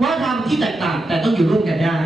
วัฒนธรรมที่แตกต่างแต่ต้องอยู่ร่วมกันได้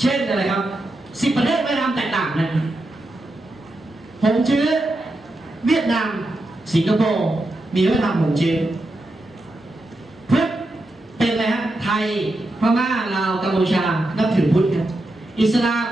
เช่นอะไรครับสิบประเทศวัฒนธรรมแตกต่างนะผมชื้อเวียดนาม สิงคโปร์มีวัฒนธรรมผมชื้อพุทธเป็นอะไรฮะไทยพม่าลาวกัมพูชานับถือพุทธครับอิสลาม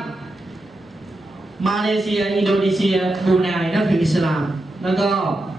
มาเลเซีย อินโดนีเซียบรูไนนับถืออิสลาม แล้วก็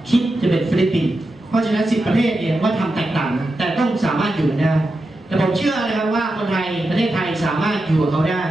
คิดจะเป็นฟิลิปปินส์ เพราะฉะนั้นสิบประเทศเนี่ยว่าทำแตกต่างแต่ต้องสามารถอยู่ได้แต่ผมเชื่อนะครับว่าคนไทยประเทศไทยสามารถอยู่กับเขาได้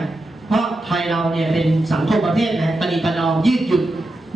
เพราะไทยเราเนี่ยเป็นสังคมประเภทนะปฏิปนอมยืดหยุ่น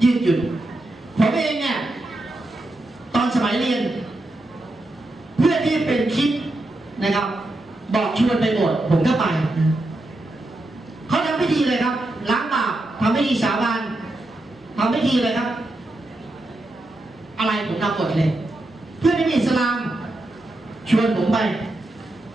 ยืดหยุ่นผมเองเนี่ยตอนสมัยเรียน เพื่อนที่เป็นคิดนะครับ บอกชวนไปโบสถ์ผมก็ไปเขาทำพิธีเลยครับล้างบาปทำพิธีสาบานทำพิธีเลยครับ อะไรผมทำหมดเลย เพื่อนที่เป็นอิสลาม ชวนผมไป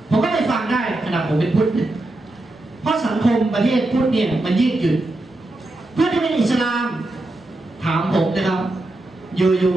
ผมก็ไปฟังได้ขณะผมเป็นพุทธเพราะสังคมประเทศพุทธเนี่ยมันยืดหยุ่นเพื่อนที่เป็นอิสลาม ถามผมนะครับยูยู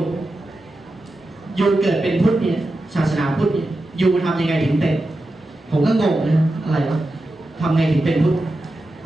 ยูเกิดเป็นพุทธเนี่ยศาสนาพุทธเนี่ยอยู่ทำยังไงถึงเป็นผมก็งงนะอะไรวะทำไงถึงเป็นพุทธ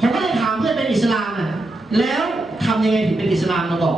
ผมก็เลยถามเพื่อนเป็นอิสลามอะแล้วทำยังไงถึงเป็นอิสลามมาบอก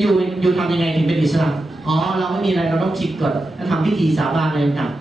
อยู่อยู่ทำยังไงถึงเป็นอิสลาม อ๋อเราไม่มีอะไรเราต้องคิดก่อนแล้วทำพิธีสาบานอะไรต่าง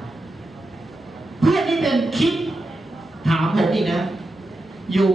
เพื่อนที่เป็นคิด ถามผมอีกนะอยู่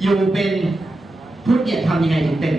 อยู่เป็นพุทธเนี่ยทำยังไงถึงเป็น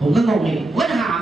ผมก็งงเองว่าถาม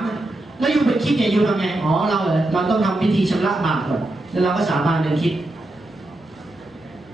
แล้วอยู่เป็นคิดเนี่ยอยู่ทำไงอ๋อเราเหรอเราต้องทำพิธีชำระบาปก่อนแล้วเราก็สาบานเป็นคิด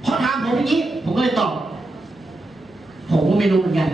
พอถามผมอย่างนี้ ผมก็เลยตอบผมก็ไม่รู้เหมือนกัน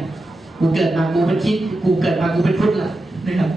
กูเกิดมากูเป็นคิด กูเกิดมากูเป็นพุทธละนะครับ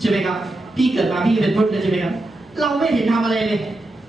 ใช่ไหมครับ พี่เกิดมาพี่เป็นพุทธเลยใช่ไหมครับ เราไม่เห็นทำอะไรเลย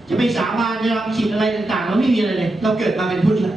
จะไปสาบานจะทำขิดอะไรต่างๆเราไม่มีอะไรเลย เราเกิดมาเป็นพุทธละ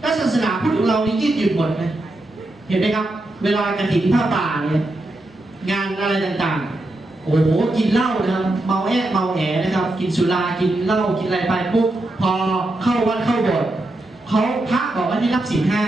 แล้วศาสนาพุทธของเรานี่ยืดหยุ่นหมดเลยเห็นไหมครับ เวลากระถิ่นผ้าป่าเนี่ยงานอะไรต่างๆ โอ้โหกินเหล้านะครับเมาแอะเมาแอนะครับ กินสุรากินเหล้ากินอะไรไปปุ๊บพอเข้าวัดเข้าโบสถ์เขาพระบอกว่าให้รับศีลห้า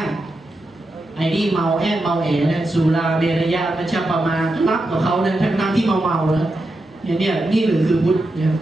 ไอ้นี่เมาแอะเมาแอเนี่ยสุราเบรยาประชาประมารับกับเขาเนี่ยทั้งที่เมาเมานะเนี่ยเนี่ยนี่หรือคือพุทธเนี่ย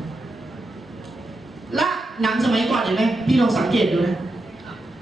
และหนังสมัยก่อนเห็นไหมพี่ลองสังเกตดูนะ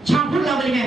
ชาวพุทธเราเป็นไง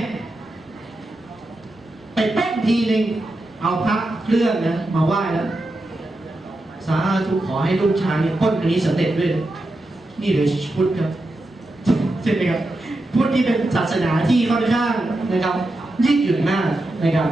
ไปเต้นทีหนึ่งเอาพระเครื่องนะมาไหว้แล้วสาธุขอให้ลูกชายเนี่ยพ้นอันนี้สำเร็จด้วย นี่หรือพุทธครับใช่ไหมครับพุทธที่เป็นศาสนาที่ค่อนข้างนะครับ ยืดหยุ่นมากนะครับ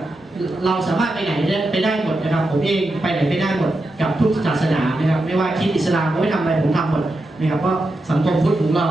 เราสามารถไปไหนได้ไปได้หมดนะครับ ผมเองไปไหนไปได้หมดกับทุกศาสนานะครับ ไม่ว่าคิดอิสลามผมไม่ทำอะไรผมทำหมดนะครับเพราะสังคมพุทธของเรา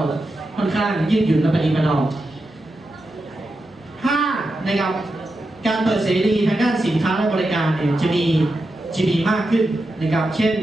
ค่อนข้างยืดหยุ่นและปฏิบัตินอมห้านะครับการเปิดเสรีทางด้านสินค้าและบริการเนี่ยจะมีจะมีมากขึ้นนะครับ เช่น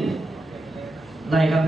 อะไรครับ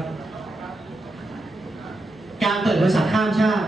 การเปิดบริษัทข้ามชาติ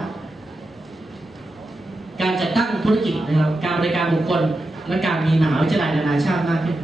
การจัด ธุรกิจนะครับ การบริการบุคคลและการมีมหาวิทยาลัยนานาชาติมากขึ้น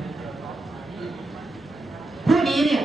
พวกนี้เนี่ย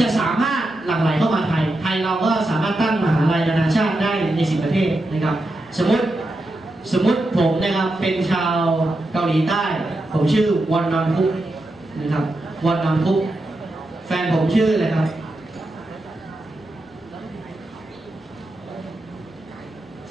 จะสามารถหลั่งไหลเข้ามาไทย ไทยเราก็สามารถตั้งมหาลัยนานาชาติได้ในสิบประเทศนะครับ สมมติสมมติผมนะครับเป็นชาวเกาหลีใต้ ผมชื่อวอนนอนคุกนะครับวอนนอนคุก แฟนผมชื่ออะไรครับ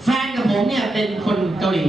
แฟน กับผมเนี่ยเป็นคนเกาหลี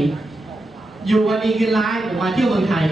อยู่วันดีคืนร้ายผมมาเที่ยวเมืองไทย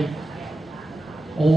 โอ้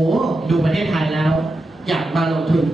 ดูประเทศไทยแล้ว อยากมาลงทุน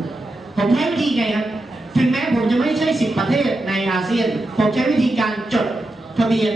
ผมใช้วิธีไงครับ ถึงแม้ผมจะไม่ใช่สิบประเทศในอาเซียน ผมใช้วิธีการจดทะเบียน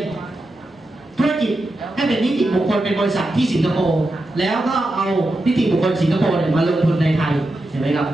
ธุรกิจให้เป็นนิติบุคคลเป็นบริษัทที่สิงคโปร์แล้วก็เอานิติบุคคลสิงคโปร์เนี่ยมาลงทุนในไทยเห็นไหมครับ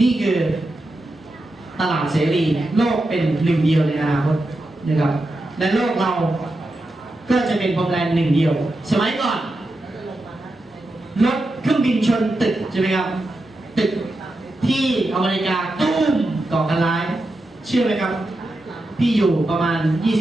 นี่คือตลาดเสรีโลกเป็นหนึ่งเดียวในอนาคตนะครับ ในโลกเราก็จะเป็นพรมแดนหนึ่งเดียว สมัยก่อนรถเครื่องบินชนตึกใช่ไหมครับ ตึกที่อเมริกาตุ้มก่อการร้าย เชื่อไหมครับ พี่อยู่ประมาณ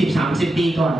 20-30 ปีก่อน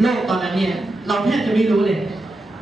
โลกตอนนั้นเนี่ย เราแทบจะไม่รู้เลย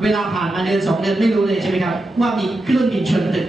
เวลาผ่านมาเดือนสองเดือนไม่รู้เลยใช่ไหมครับ ว่ามีเครื่องบินชนตึก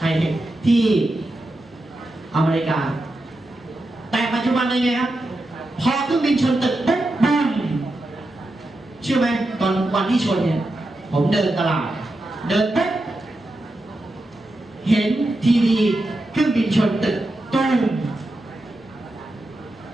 ไฮเทคที่อเมริกา แต่ปัจจุบันเป็นไงครับ พอเครื่องบินชนตึกปุ๊บบูมเชื่อไหมตอนวันที่ชนเนี่ย ผมเดินตลาด เดินปุ๊บเห็นทีวีเครื่องบินชนตึกตุ้ม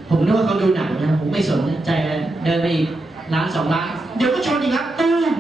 ผมนึกว่าเขาดูหนังนะผมไม่สนใจเลยเดินไปอีกร้านสองร้านเดี๋ยวก็ชนอีกครับตุ้ม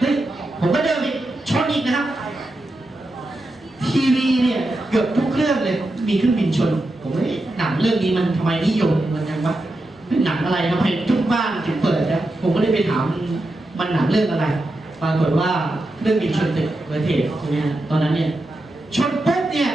เฮ้ยผมก็เดินไปชนอีกนะครับ ทีวีเนี่ยเกือบทุกเรื่องเลยมีเครื่องบินชน ผมว่าเอ๊ะหนั งเรื่องนี้มันทำไมนิยมมันจังวะเป็นหนังอะไรทำไมทุกบ้านถึงเปิดนะผมก็เลยไปถามมันหนังเรื่องอะไร ปรากฏว่าเรื่องบินชนตึกเวอร์เทสใช่ไหมฮะตอนนั้นเนี่ยชนปุ๊บเนี่ย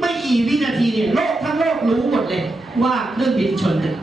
ไม่กี่วินาทีเนี่ยโลกทั้งโลกรู้หมดเลย ว่าเรื่องบินชนตึก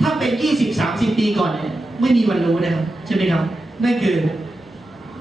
ถ้าเป็น 20 30 ปีก่อนเนี่ยไม่มีวันรู้นะครับใช่ไหมครับนั่นคือ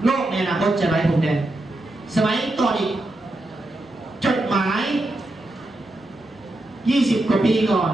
โลกในอนาคตจะไร้พรมแดนสมัยก่อนอีก จดหมาย 20กว่าปีก่อน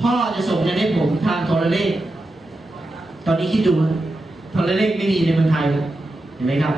พ่อจะส่งเงินให้ผมทางโทรเลข ตอนนี้คิดดูโทรเลขไม่มีในเมืองไทยเลยเห็นไหมครับ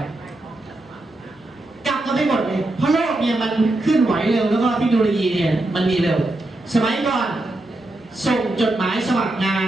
กลับกันไปหมดเลยเพราะโลกเนี่ยมันเคลื่อนไหวเร็วแล้วก็เทคโนโลยีเนี่ยมันมีเร็ว สมัยก่อนส่งจดหมายสมัครงาน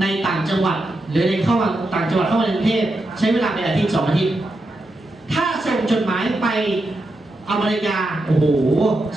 ในต่างจังหวัด หรือในเข้ามาต่างจังหวัดเข้ามาในกรุงเทพใช้เวลาเป็นอาทิตย์สองอาทิตย์ ถ้าส่งจดหมายไป อเมริกา โอ้โห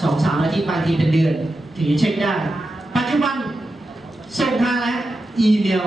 สองสามอาทิตย์บางทีเป็นเดือน ถึงจะเช็คได้ ปัจจุบันส่งทางแล้วอีเมล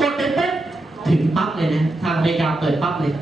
กดไปปุ๊บถึงปั๊บเลยนะ ทางอเมริกาเปิดปั๊บเลย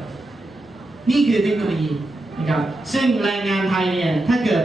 นี่คือเทคโนโลยีนะครับ ซึ่งแรงงานไทยเนี่ย ถ้าเกิด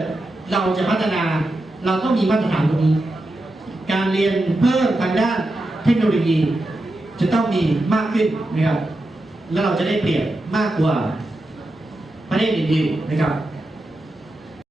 เราจะพัฒนา เราต้องมีมาตรฐานตรงนี้ การเรียนเพิ่มทางด้านเทคโนโลยี จะต้องมีมากขึ้นนะครับ แล้วเราจะได้เปรียบมากกว่า ประเทศอื่นๆนะครับ